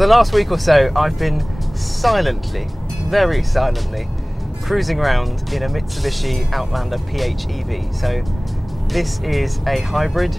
For the last week or so, I've been silently, very silently, cruising around in a Mitsubishi Outlander PHEV. So this is a hybrid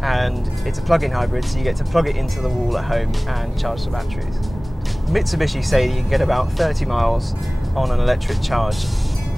and it's a plug-in hybrid, so you get to plug it into the wall at home and charge the batteries. Mitsubishi say you can get about 30 miles on an electric charge.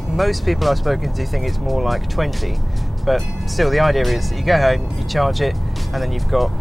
Most people I've spoken to think it's more like 20, but still the idea is that you go home, you charge it, and then you've got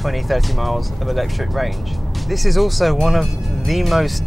20, 30 miles of electric range. This is also one of the most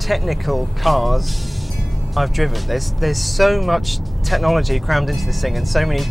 technical cars I've driven. There's, there's so much technology crammed into this thing and so many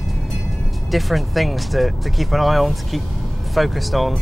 different things to, to keep an eye on, to keep focused on,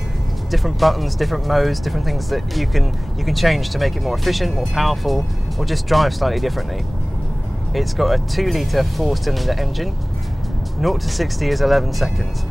different buttons, different modes, different things that you can you can change to make it more efficient, more powerful, or just drive slightly differently. It's got a 2 litre 4 cylinder engine. 0 to 60 is 11 seconds.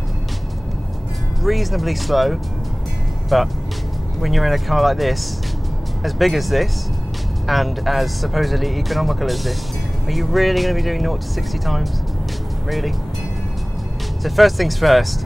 Reasonably slow, but when you're in a car like this, as big as this, and as supposedly economical as this, are you really going to be doing 0 to 60 times? Really? So first things first,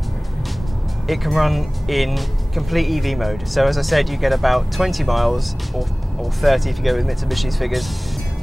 it can run in complete EV mode. So as I said, you get about 20 miles or, or 30 if you go with Mitsubishi's figures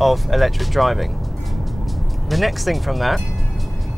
of electric driving. The next thing from that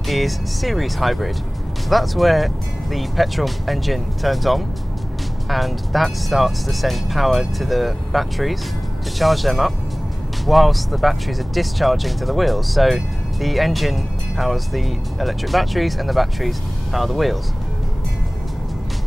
is series hybrid. So that's where the petrol engine turns on and that starts to send power to the batteries to charge them up whilst the batteries are discharging to the wheels. So the engine powers the electric batteries and the batteries power the wheels.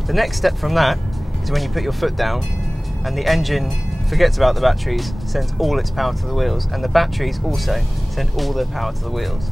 The next step from that is when you put your foot down and the engine forgets about the batteries, sends all its power to the wheels, and the batteries also send all their power to the wheels.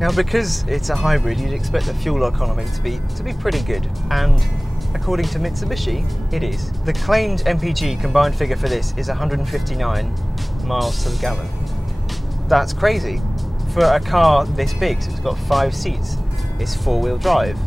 Now because it's a hybrid, you'd expect the fuel economy to be, to be pretty good, and according to Mitsubishi, it is. The claimed MPG combined figure for this is 159 miles to the gallon. That's crazy. For a car this big, so it's got five seats, it's four-wheel drive,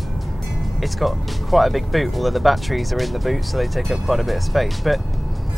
it's got quite a big boot, although the batteries are in the boot, so they take up quite a bit of space. But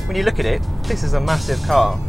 when you look at it, this is a massive car,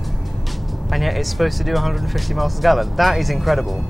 and yet it's supposed to do 150 miles a gallon. That is incredible.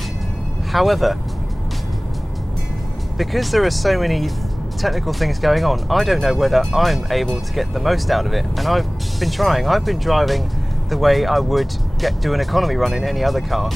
However, because there are so many technical things going on, I don't know whether I'm able to get the most out of it. And I've been trying. I've been driving the way I would get do an economy run in any other car.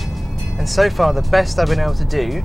And so far, the best I've been able to do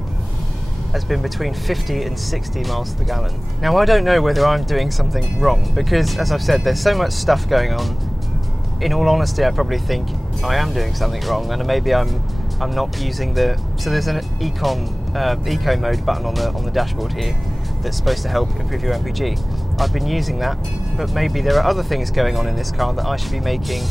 has been between 50 and 60 miles to the gallon. Now I don't know whether I'm doing something wrong because as I've said there's so much stuff going on. In all honesty I probably think I am doing something wrong and maybe I'm I'm not using the so there's an econ uh, eco mode button on the on the dashboard here that's supposed to help improve your MPG. I've been using that but maybe there are other things going on in this car that I should be making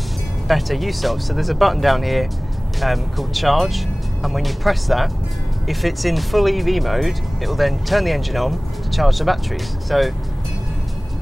better use of. So there's a button down here um, called charge and when you press that if it's in full EV mode, it will then turn the engine on to charge the batteries. So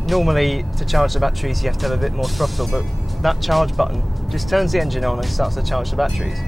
normally to charge the batteries you have to have a bit more throttle, but that charge button just turns the engine on and starts to charge the batteries.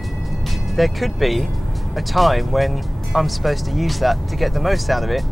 There could be a time when I'm supposed to use that to get the most out of it,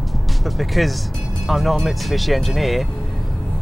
but because I'm not a Mitsubishi engineer,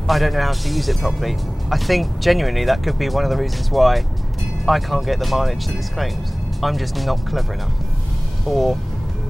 I don't know how to use it properly. I think genuinely that could be one of the reasons why I can't get the mileage that this claims. I'm just not clever enough or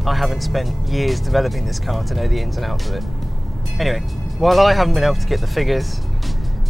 I haven't spent years developing this car to know the ins and outs of it. Anyway, while I haven't been able to get the figures,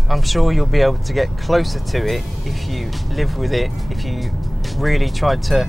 I'm sure you'll be able to get closer to it if you live with it, if you really tried to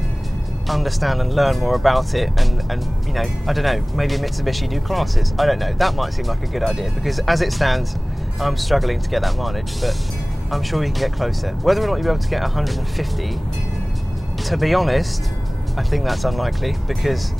understand and learn more about it and, and you know, I don't know, maybe Mitsubishi do classes. I don't know. That might seem like a good idea because as it stands, I'm struggling to get that mileage, but I'm sure you can get closer. Whether or not you'll be able to get 150, to be honest, I think that's unlikely because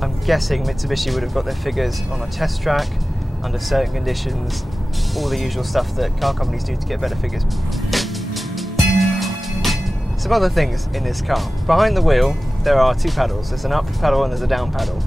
I'm guessing Mitsubishi would have got their figures on a test track under certain conditions, all the usual stuff that car companies do to get better figures. Some other things in this car. Behind the wheel, there are two paddles. There's an up paddle and there's a down paddle.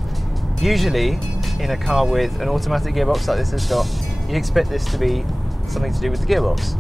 Usually, in a car with an automatic gearbox like this has got, you'd expect this to be something to do with the gearbox.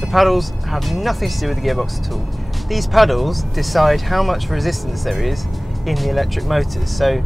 The paddles have nothing to do with the gearbox at all. These paddles decide how much resistance there is in the electric motors. So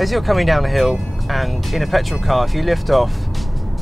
as you're coming down a hill and in a petrol car, if you lift off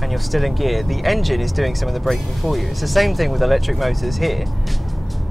and you're still in gear, the engine is doing some of the braking for you. It's the same thing with electric motors here,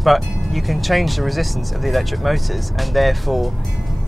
but you can change the resistance of the electric motors and therefore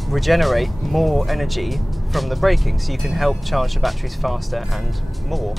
regenerate more energy from the braking so you can help charge the batteries faster and more.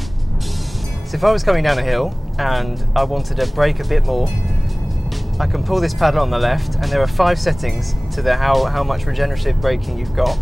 So if I was coming down a hill and I wanted to brake a bit more, I can pull this paddle on the left and there are five settings to the how, how much regenerative braking you've got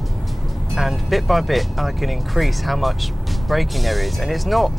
and bit by bit I can increase how much braking there is and it's not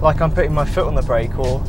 like I'm putting my foot on the brake or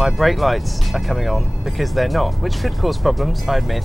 my brake lights are coming on because they're not which could cause problems I admit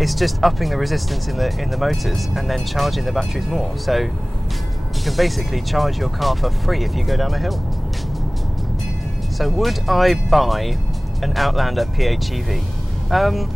it's just upping the resistance in the in the motors and then charging the batteries more so you can basically charge your car for free if you go down a hill so would I buy an Outlander PHEV? Um,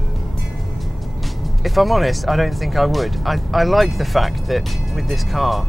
if I'm honest, I don't think I would. I, I like the fact that with this car,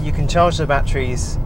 you can charge the batteries,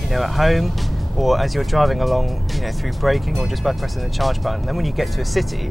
you know, at home or as you're driving along, you know, through braking or just by pressing the charge button. Then when you get to a city,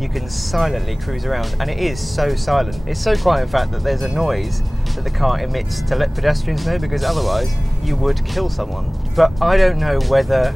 you can silently cruise around, and it is so silent. It's so quiet, in fact, that there's a noise that the car emits to let pedestrians know, because otherwise you would kill someone. But I don't know whether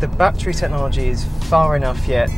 the battery technology is far enough yet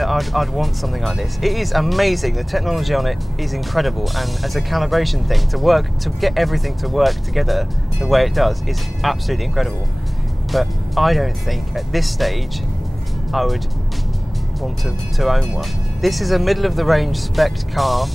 that I'd, I'd want something like this. It is amazing. The technology on it is incredible, and as a calibration thing to work to get everything to work together the way it does is absolutely incredible. But I don't think at this stage I would want to, to own one. This is a middle of the range spec car,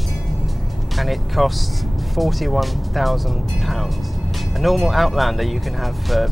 and it costs forty-one thousand pounds. A normal Outlander you can have for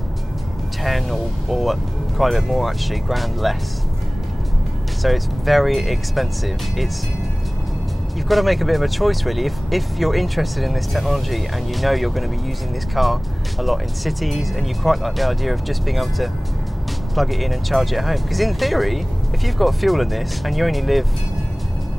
10 or, or quite a bit more actually, grand less. So it's very expensive. It's you've got to make a bit of a choice really. If, if you're interested in this technology and you know you're going to be using this car a lot in cities and you quite like the idea of just being able to plug it in and charge it at home. Because in theory, if you've got fuel in this and you only live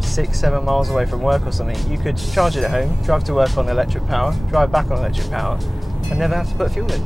six, seven miles away from work or something, you could charge it at home, drive to work on electric power, drive back on electric power, and never have to put fuel in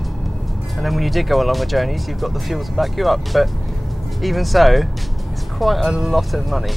and then when you did go on longer journeys, you've got the fuel to back you up. But even so, quite a lot of money.